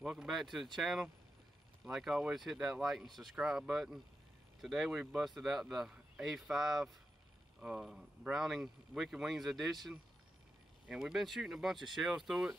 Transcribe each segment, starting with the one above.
welcome back to the channel. Like always hit that like and subscribe button. Today we busted out the A5 uh, Browning Wicked Wings edition and we've been shooting a bunch of shells through it.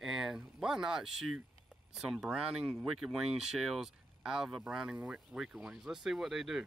And why not shoot some Browning Wicked Wings shells out of a Browning Wicked Wings? Let's see what they do.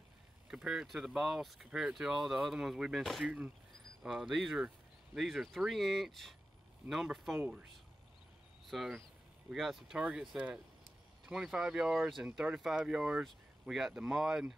Compare it to the Boss compare it to all the other ones we've been shooting. Uh, these are these are three inch number fours. So we got some targets at 25 yards and 35 yards. We got the mod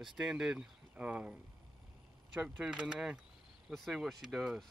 extended uh, choke tube in there. Let's see what she does.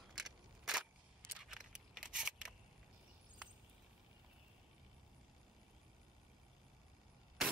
Let's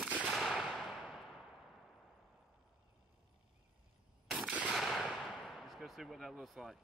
go see what that looks like.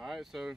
All right so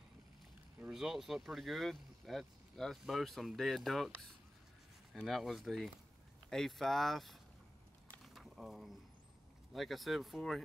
the results look pretty good. That's that's both some dead ducks and that was the a5 um, like i said before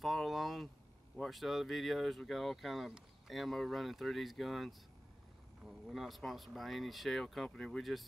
follow along watch the other videos. We got all kind of ammo running through these guns. Uh, we're not sponsored by any shell company. We're just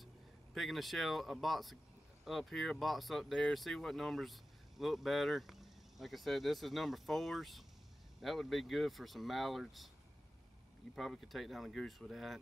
picking a shell a box up here a box up there see what numbers look better. Like i said this is number fours that would be good for some mallards. You probably could take down a goose with that.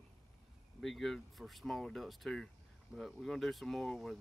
Be good for smaller ducks too. But we're gonna do some more with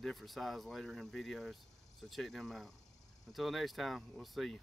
different size later in videos. So check them out. Until next time, we'll see you.